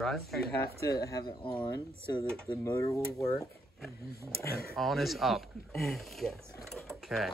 Drive? You have to have it on so that the motor will work. And on is up. Yes. Okay.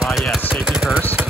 Ah, yes, safety first.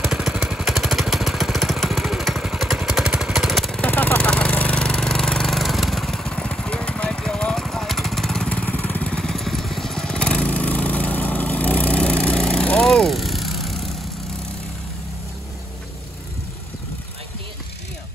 Oh!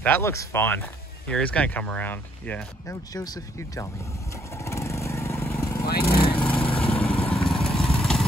That looks fun. Here, he's gonna come around. Yeah. No, Joseph, you tell me.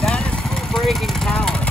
That is full braking power.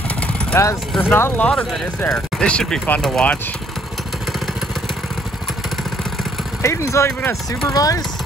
That's, there's not a lot of it, is there? This should be fun to watch. Hayden's not even gonna supervise?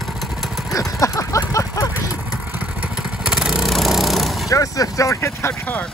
Joseph, don't hit that car.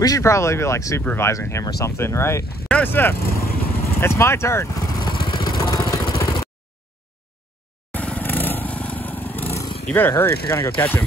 We should probably be like supervising him or something, right? Joseph, it's my turn. You better hurry if you're gonna go catch him.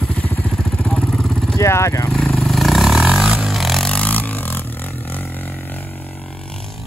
Yeah, I know.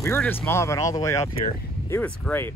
We were just mobbing all the way up here. It was great.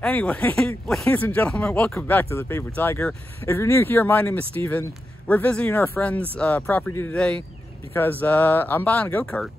Anyway, ladies and gentlemen, welcome back to the Paper Tyger. If you're new here, my name is Steven. We're visiting our friend's uh, property today because uh, I'm buying a go-kart.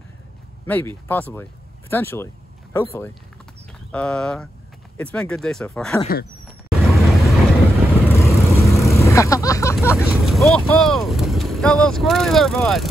Maybe, possibly, potentially, hopefully. Uh, it's been a good day so far. oh, got a little squirrely there, bud.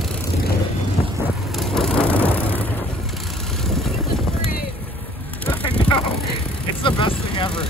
I know. It's the best thing ever.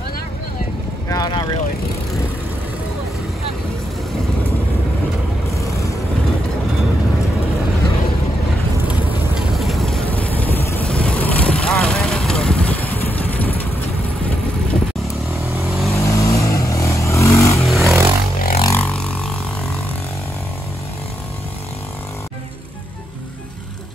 Well, not really. No, not really.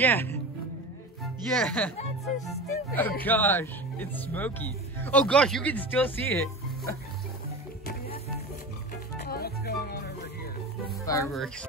Yeah. Yeah. That's so stupid. Oh gosh. It's smoky. Oh gosh, you can still see it. What's going on over here? Fireworks.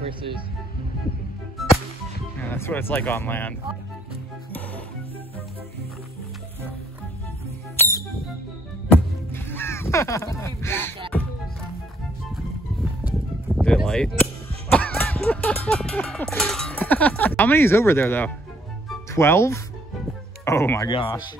Versus. Yeah, that's what it's like on land. Light? How many is over there though? 12? Oh my gosh.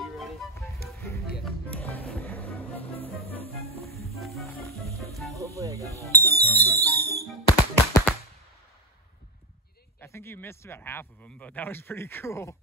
I think you missed about half of them, but that was pretty cool.